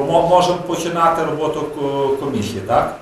можемо починати роботу комісії, так?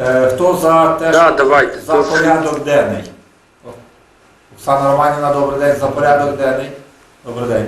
Е, хто за те, Да, що- давайте. за порядок денний? Оксана Романівна, добрий день, за порядок денний. Добрий день.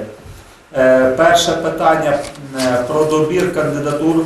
Е, перше питання е, про добір кандидатур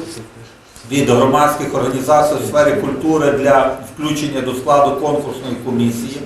від громадських організацій у сфері культури для включення до складу конкурсної комісії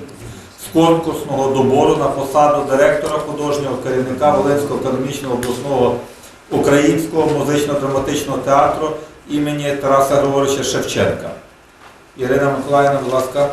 з конкурсного добору на посаду директора художнього керівника Волинського академічного обласного українського музично-драматичного театру імені Тараса Григоровича Шевченка. Ірина Миколаївна, будь ласка,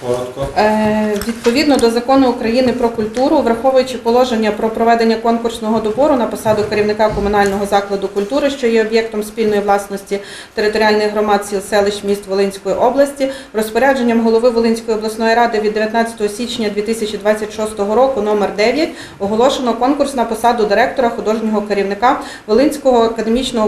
коротко. Е, Відповідно до закону України про культуру, враховуючи положення про проведення конкурсного добору на посаду керівника комунального закладу культури, що є об'єктом спільної власності територіальних громад сіл селищ міст Волинської області, розпорядженням голови Волинської обласної ради від 19 січня 2026 року номер 9 оголошено конкурс на посаду директора художнього керівника Волинського академічного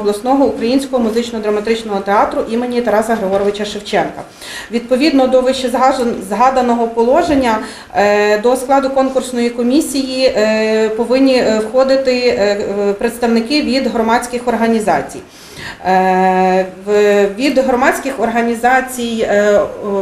обласного українського музично-драматичного театру імені Тараса Григоровича Шевченка. Відповідно до вище згажен- згаданого положення е, до складу конкурсної комісії е, повинні е, входити представники від громадських організацій. Е, Від громадських організацій е,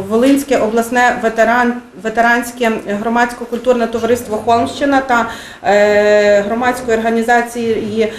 Волинське обласне ветеран, ветеранське громадсько-культурне товариство Холмщина та е, громадської організації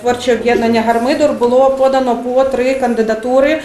Творче об'єднання Гармидор було подано по три кандидатури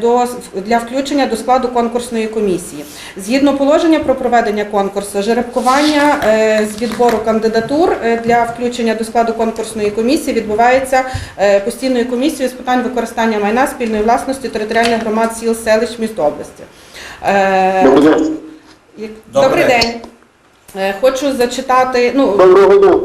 до, для включення до складу конкурсної комісії. Згідно положення про проведення конкурсу, жеребкування з відбору кандидатур для включення до складу конкурсної комісії відбувається постійною комісією з питань використання майна спільної власності територіальних громад сіл, селищ, міст області. Е, Добрий Добрий день. день. Е, Хочу зачитати. Ну, Доброго дня.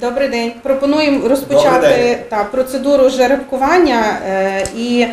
Добрий день. Пропонуємо розпочати день. та, процедуру жеребкування е, і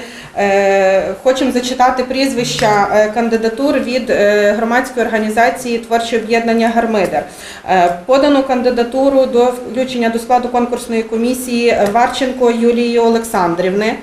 хочемо зачитати прізвища е, кандидатур від е, громадської організації Творче об'єднання Гармидер. Е, подану кандидатуру до включення до складу конкурсної комісії Варченко Юлії Олександрівни.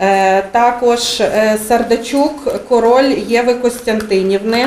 Е, також е, Сардачук Король Єви Костянтинівни.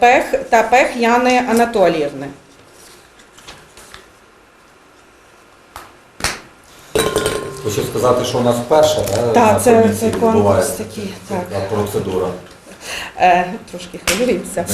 Пех та Пех Яни Анатоліївни. Хочу сказати, що у нас вперше Так, це- це конкурс такий, така так. процедура. Е, трошки хвилюємося.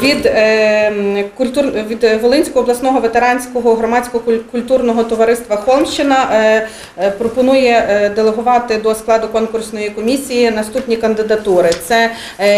Від, е, культур, від Волинського обласного ветеранського громадського культурного товариства Холмщина е, пропонує делегувати до складу конкурсної комісії наступні кандидатури. Це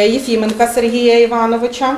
Єфіменка Сергія Івановича.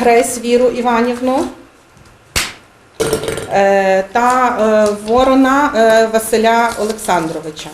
Грейс Віру Іванівну та Ворона Василя Олександровича.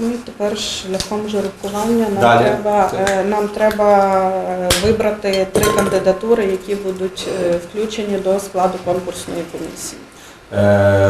Ну і тепер шляхом жеребкування нам Далі. треба, е, нам треба е, вибрати три кандидатури, які будуть е, включені до складу конкурсної комісії.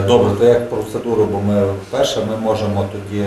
Добре, то як процедуру, бо ми вперше ми можемо тоді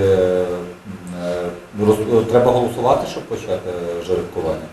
треба голосувати, щоб почати жеребкування.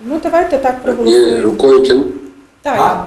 Ну давайте так проголосуємо. рукою. Так. А?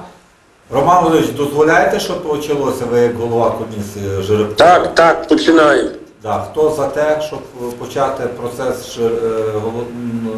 Роман Володимирович, дозволяєте, щоб почалося ви як голова комісії жеребкування? Так, так, починаємо. Да. Хто за те, щоб почати процес е,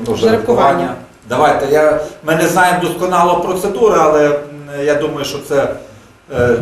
ну, Жеребкування. Давайте, я, ми не знаємо досконало процедури, але я думаю, що це е,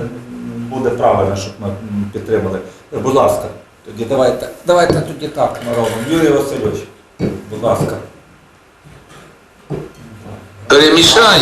буде правильно, щоб ми підтримали. Е, Будь ласка, тоді давайте, давайте тоді так ми робимо. Юрій Васильович, будь ласка. Перемішай.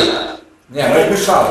Ні, ми мішали.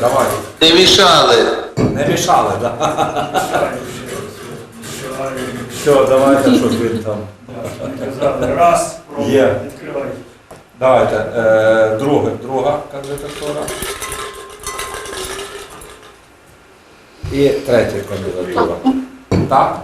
Давай. Не мішали. Не мішали, так. Да. Все, давайте, щоб він там. Раз, Є. відкривай. Давайте. Е, друге, друга кандидатура. І третя кандидатура. Так?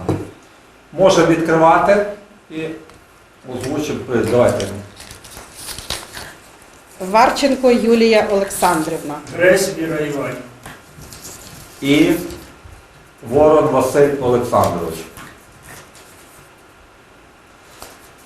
Може відкривати і озвучимо. приз. Давайте. Варченко Юлія Олександрівна. Гресь Віра Іванівна. І Ворон Василь Олександрович.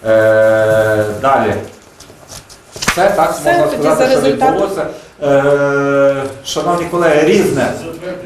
Е, далі. Все так Все, можна тоді сказати, за що результатом. відбулося. Е, шановні колеги, різне.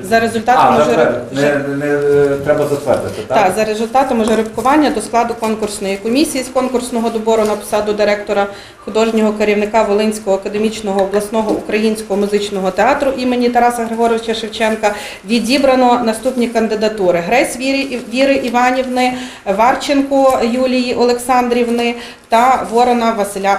За результатами А, жереб- затвердити. не, не, не, треба затвердити, так? Так, за результатами жеребкування до складу конкурсної комісії з конкурсного добору на посаду директора художнього керівника Волинського академічного обласного українського музичного театру імені Тараса Григоровича Шевченка відібрано наступні кандидатури: Гресь Віри, Віри Іванівни, Варченко Юлії Олександрівни та Ворона Василя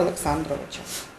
Олександровича.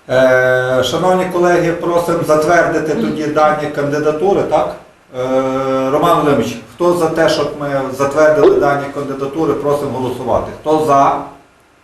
Е, шановні колеги, просимо затвердити тоді дані кандидатури, так? Е, Роман Володимирович, хто за те, щоб ми затвердили дані кандидатури, просимо голосувати. Хто за?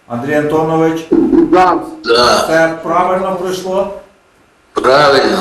Андрій Антонович, За. все правильно пройшло? Правильно.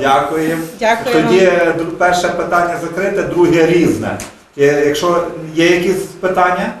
Дякуємо. Дякую. Тоді е, перше питання закрите, друге різне. Е, Якщо є якісь питання?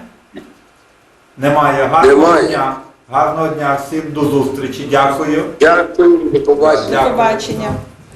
Немає. Гарного Немає. дня. Гарного дня всім до зустрічі. Дякую. Дякую, до побачення. До побачення.